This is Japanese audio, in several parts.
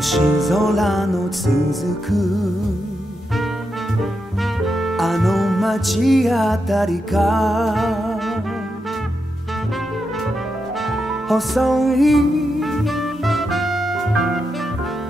星空の続く。あの街あたりか。細い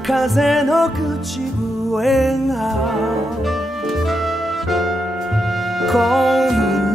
風の口笛が。恋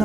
の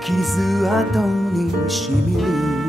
傷跡にしみる。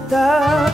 た。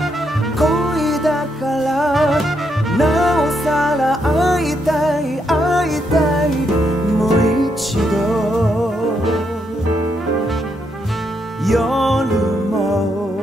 恋だからなおさら会いたい会いたい。もう一度。夜も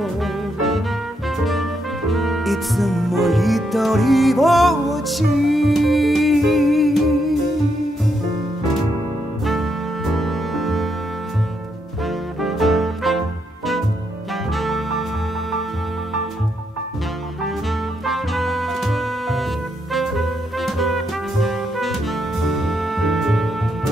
いつも一人ぼっち。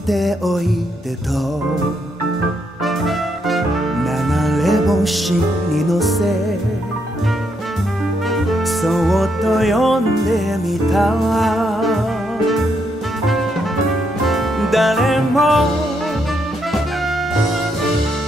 っておいでと。流れ星に乗せ。そっと呼んでみた誰も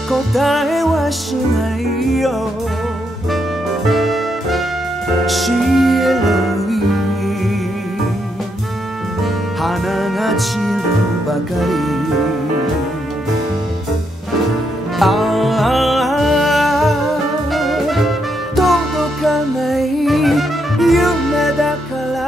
答えはしないよ。白い花が散るばかり。ああ届かない夢だから。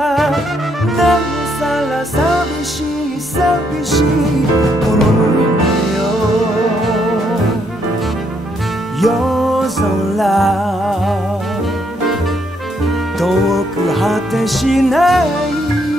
なおさら寂しい寂しい。この胸よ夜空。遠く果てしない。